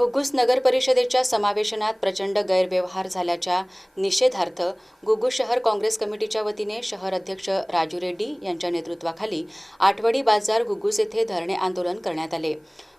घुग्गुस नगर परिषदेच्या समावेशनात प्रचंड गैरव्यवहार झाल्याच्या निषेधार्थ घुग्गुस शहर काँग्रेस कमिटीच्या वतीने शहर अध्यक्ष राजू रेड्डी यांच्या नेतृत्वाखाली आठवडी बाजार घुग्गुस येथे धरणे आंदोलन करण्यात आले.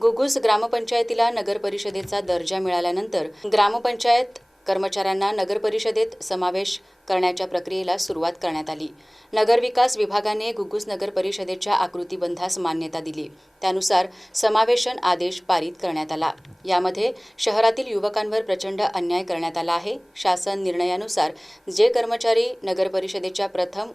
घुग्गुस ग्रामपंचायतीला नगर परिषदेचा दर्जा मिळाल्यानंतर ग्रामपंचायत कर्मचाऱ्यांना नगर परिषदेत समावेश करण्याच्या प्रक्रियेला सुरुवात करण्यात आली. नगरविकास विभागाने घुग्गुस नगर परिषदेच्या आकृतीबंधास मान्यता दिली. त्यानुसार समावेशन आदेश पारित करण्यात आला. यामध्ये शहरातील युवकांवर प्रचंड अन्याय करण्यात आला आहे. शासन निर्णयानुसार जे कर्मचारी नगर परिषदेच्या प्रथम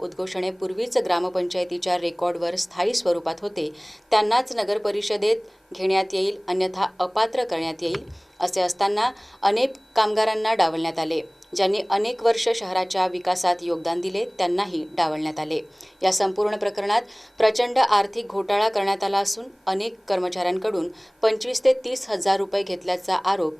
उद्घोषणेपूर्वीच ग्रामपंचायतीच्या रेकॉर्डवर स्थायी स्वरूपात होते त्यांनाच नगर परिषदेत घेण्यात येईल अन्यथा अपात्र करण्यात येईल असे असताना अनेक कामगारांना डावलण्यात आले ज्यांनी अनेक वर्ष शहराच्या विकासात योगदान दिले त्यांनाही डावलण्यात आले. या संपूर्ण प्रकरणात प्रचंड आर्थिक घोटाळा करण्यात आला असून अनेक कर्मचाऱ्यांकडून पंचवीस ते तीस हजार रुपये घेतल्याचा आरोप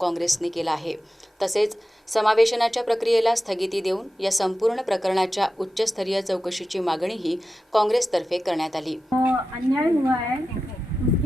काँग्रेसने केला आहे. तसेच समावेशनाच्या प्रक्रियेला स्थगिती देऊन या संपूर्ण प्रकरणाच्या उच्चस्तरीय चौकशीची मागणीही काँग्रेसतर्फे करण्यात आली. अन्याय हुआ है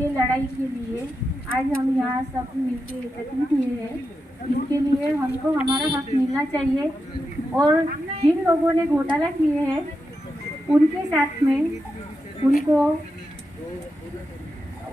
उसके लड़ाई के लिए आज हम यहाँ सब मिलके एकत्रित हुए हैं। इसके लिए हमको हमारा हक मिलना चाहिए। और जिन लोगों ने घोटाला किए हैं, उनके साथ में उनको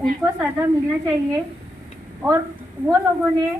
उनको सजा मिलना चाहिए। और वो लोगों ने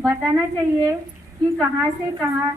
बताना चाहिए कि कहाँ से कहाँ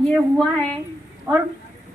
ये हुआ है और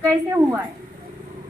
कैसे हुआ है।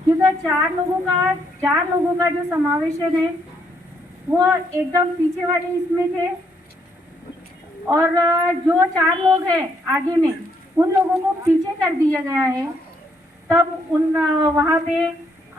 क्योंकि चार लोगों का, चार लोगों का जो समावेशन है वो एकदम पीछे वाले इसमें थे। और जो चार लोग हैं आगे में, उन लोगों को पीछे कर दिया गया है। तब उन वहाँ पे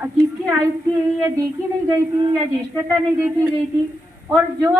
किसकी आई थी, या देखी नहीं गई थी या ज्येष्ठता नहीं देखी गई थी। और जो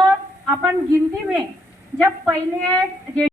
अपन गिनती में, जब पहले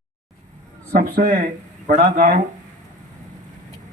सबसे बड़ा गाँव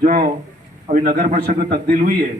जो अभी नगर परिषद में तब्दील हुई है,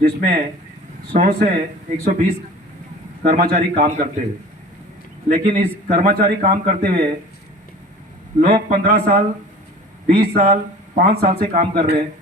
जिसमें 100 से 120 कर्मचारी काम करते हैं लेकिन इस कर्मचारी काम करते हुए लोग 15 साल 20 साल 5 साल से काम कर रहे हैं।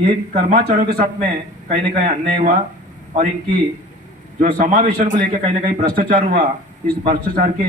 ये कर्मचारियों के साथ में कहीं ना कहीं अन्याय हुआ और इनकी जो समावेशन को लेकर कहीं ना कहीं भ्रष्टाचार हुआ, इस भ्रष्टाचार के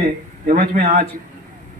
एवज में आज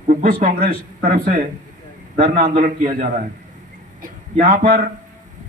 गुब्बुस कांग्रेस तरफ़ से धरना आंदोलन किया जा रहा है। यहाँ पर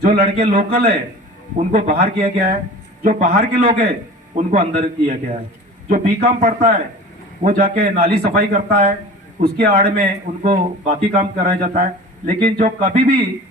जो लड़के लोकल है, उनको बाहर किया गया है। जो बाहर के लोग हैं उनको अंदर किया गया है। जो बीकॉम पढ़ता है, वो जाके नाली सफ़ाई करता है, उसके आड़ में उनको बाकी काम कराया जाता है। लेकिन जो कभी भी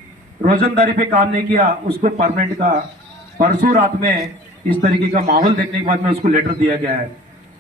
रोजंदारी पे काम नहीं किया, उसको परमानेंट का परसों रात में इस तरीके का माहौल देखने के बाद में उसको लेटर दिया गया है।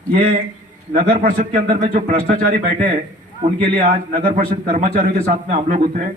ये नगर परिषद के अंदर में जो भ्रष्टाचारी बैठे हैं, उनके लिए आज नगर परिषद कर्मचारियों के साथ में हम लोग उतरे।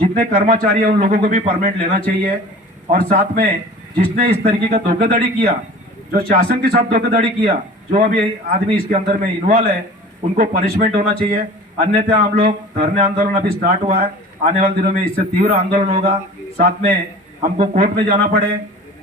जितने कर्मचारी हैं, उन लोगों को भी परमानेंट लेना चाहिए। और साथ में जिसने इस तरीके का धोखाधड़ी किया जो शासन के साथ धोखाधड़ी किया, जो अभी आदमी इसके अंदर में इन्वॉल्व है, उनको पनिशमेंट होना चाहिए। अन्यथा हम लोग धरने आंदोलन अभी स्टार्ट हुआ है। आने वाले दिनों में इससे तीव्र आंदोलन होगा। साथ में हमको कोर्ट में जाना पड़े।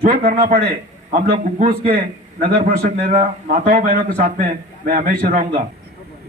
जो करना पड़े, हम लोग गुग्गूस के नगर परिषद मेरा माताओं बहनों के साथ में मैं हमेशा रहूँगा।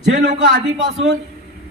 जे लोक आधीपासून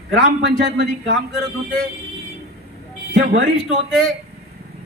ग्रामपंचायत मध्ये काम करत होते, जे वरिष्ठ होते,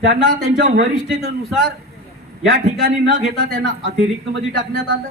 त्यांना त्यांच्या वरिष्ठतेनुसार या ठिकाणी न घेता त्यांना अतिरिक्त मध्ये टाकण्यात आलं.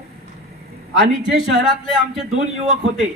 आणि जे शहरातले आमचे दोन युवक होते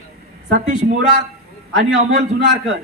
सतीश मोरार आणि अमोल जुनारकर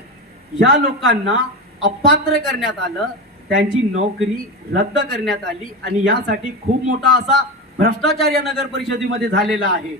या लोकांना अपात्र करण्यात आलं. त्यांची नोकरी रद्द करण्यात आली आणि यासाठी खूप मोठा असा भ्रष्टाचार या नगर परिषदेमध्ये झालेला आहे.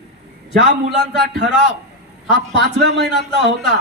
ज्या मुलांचा ठराव हा पाचव्या महिन्यातला होता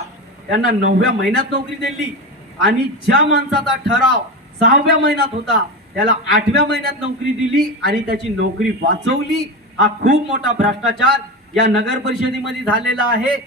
त्यांना नवव्या महिन्यात नोकरी दिली आणि ज्या माणसाचा ठराव सहाव्या महिन्यात होता त्याला आठव्या महिन्यात नोकरी दिली आणि त्याची नोकरी वाचवली. हा खूप मोठा भ्रष्टाचार या नगर परिषदेमध्ये झालेला आहे.